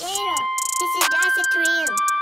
This is Dasa Trio.